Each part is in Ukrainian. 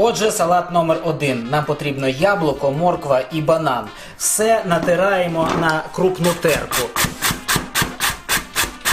Отже, салат номер один. Нам потрібно яблуко, морква і банан. Все натираємо на крупну терку.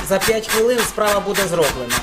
За 5 хвилин справа буде зроблена.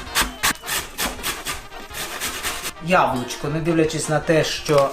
Яблучко, не дивлячись на те, що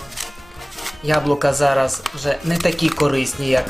яблука зараз вже не такі корисні, як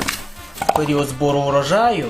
в період збору урожаю.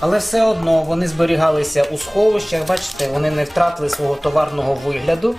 Але все одно вони зберігалися у сховищах, бачите, вони не втратили свого товарного вигляду.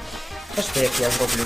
Бачите, як я зроблю.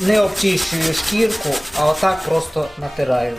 Не обчищую шкірку, а отак просто натираю.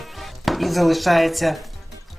І залишається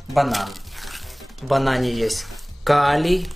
банан. В банані є калій,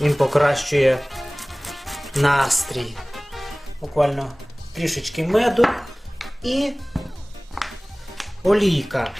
він покращує настрій. Буквально трішечки меду і олійка.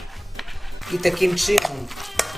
І таким чином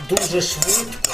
дуже швидко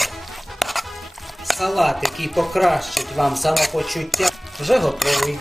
салат, який покращить вам самопочуття, вже готовий.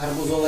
Гарбузове